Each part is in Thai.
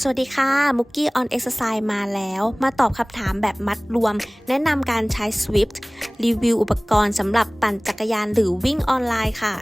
สวัสดีค่ะ มุกกี้ออนเอ็กซ์ไซส์มาแล้ว มาตอบคำถามแบบมัดรวม แนะนำการใช้ Swift รีวิวอุปกรณ์สำหรับปั่นจักรยานหรือวิ่งออนไลน์ค่ะ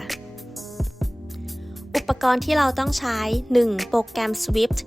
อุปกรณ์ที่เราต้องใช้ 1. โปรแกรม Swift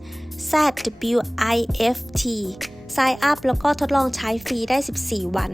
Z W I F T Sign up แล้วก็ทดลองใช้ฟรีได้ 14 วัน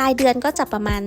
รายเดือนก็จะประมาณ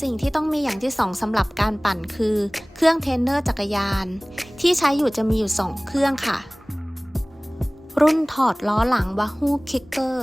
สิ่งที่ต้องมีอย่างที่สองสำหรับการปั่นคือ เครื่องเทรนเนอร์จักรยาน ที่ใช้อยู่จะมีอยู่ 2 เครื่องค่ะ รุ่นถอดล้อหลัง Wahoo Kicker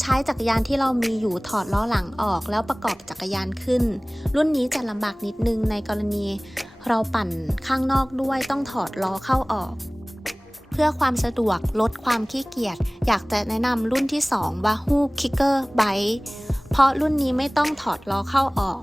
ใช้จักรยานที่เรามีอยู่ถอดล้อหลังออกแล้วประกอบจักรยานขึ้น รุ่นนี้จะลำบากนิดนึงในกรณี เราปั่นข้างนอกด้วยต้องถอดล้อเข้าออก เพื่อความสะดวกลดความขี้เกียจอยากจะแนะนำรุ่นที่2 Wahoo Kicker Bike เพราะรุ่นนี้ไม่ต้องถอดล้อเข้าออก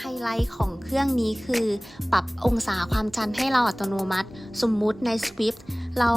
ไฮไลท์ของเครื่องนี้คือปรับองศาความชันให้เราอัตโนมัติ สมมุติใน Swift เรา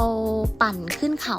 ปั่นขึ้นเขา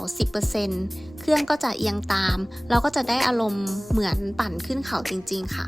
10%เครื่องก็จะเอียงตาม เราก็จะได้อารมณ์เหมือนปั่นขึ้นเขาจริง ๆ ค่ะ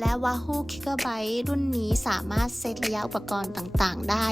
และ Wahoo Gigabyte รุ่นนี้สามารถเซตระยะอุปกรณ์ต่างๆ ได้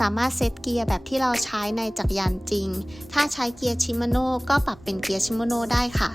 สามารถเซตเกียร์แบบที่เราใช้ในจักรยานจริง ถ้าใช้เกียร์ชิมโนก็ปรับเป็นเกียร์ชิมโนได้ค่ะ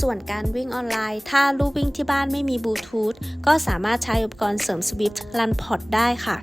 ส่วนการวิ่งออนไลน์ ถ้าลูกวิ่งที่บ้านไม่มีบลูทูธก็สามารถใช้อุปกรณ์เสริม Swift Run Pod ได้ค่ะ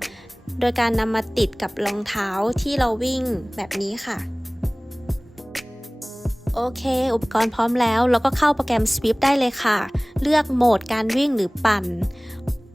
โดยการนำมาติดกับรองเท้าที่เราวิ่งแบบนี้ค่ะโอเค อุปกรณ์พร้อมแล้ว เราก็เข้าโปรแกรม Swift ได้เลยค่ะ เลือกโหมดการวิ่งหรือปั่น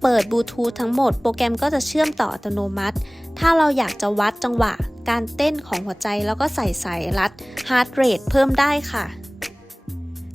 เปิดบลูทูธทั้งหมด โปรแกรมก็จะเชื่อมต่ออัตโนมัติ ถ้าเราอยากจะวัดจังหวะ การเต้นของหัวใจ แล้วก็ใส่สายรัด Heart Rate เพิ่มได้ค่ะ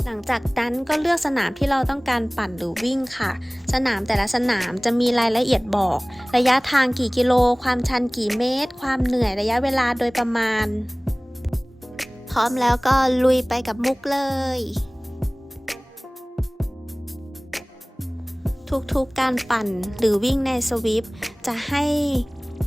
หลังจากนั้นก็เลือกสนามที่เราต้องการปั่นหรือวิ่งค่ะ สนามแต่ละสนามจะมีรายละเอียดบอก ระยะทางกี่กิโล ความชันกี่เมตร ความเหนื่อยระยะเวลาโดยประมาณ พร้อมแล้วก็ลุยไปกับมุกเลยทุกๆการปั่นหรือวิ่งในสวิฟจะให้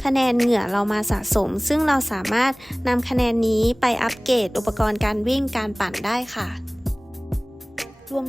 คะแนนเหงื่อเรามาสะสม ซึ่งเราสามารถนำคะแนนนี้ไปอัปเกรดอุปกรณ์การวิ่งการปั่นได้ค่ะ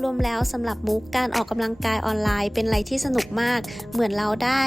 รวมๆแล้วสำหรับมุกการออกกำลังกายออนไลน์ เป็นอะไรที่สนุกมาก เหมือนเราได้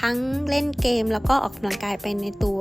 ทั้งเล่นเกม แล้วก็ออกกำลังกายไปในตัว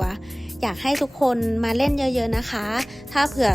อยากให้ทุกคนมาเล่นเยอะ ๆนะคะ ถ้าเผื่อ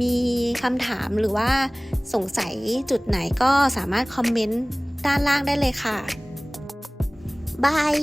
มีคำถามหรือว่าสงสัยจุดไหนก็สามารถคอมเมนต์ด้านล่างได้เลยค่ะบาย